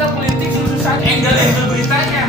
berita politik susah susah angle angle beritanya.